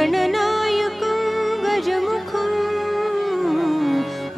गणनायकं गजमुखं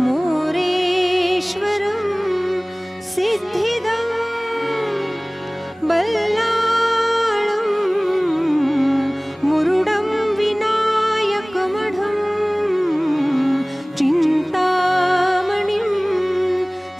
मोरेश्वरं सिद्धिदं बल्लाळं मुरुडं विनायकमढं चिन्तामणिं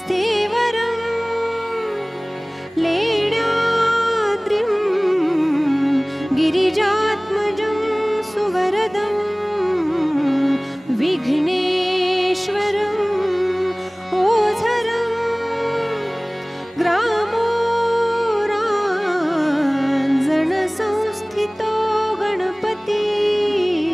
स्थेवरं लेणात्रिं गिरिजात्मजम्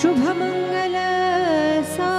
शुभमङ्गल सा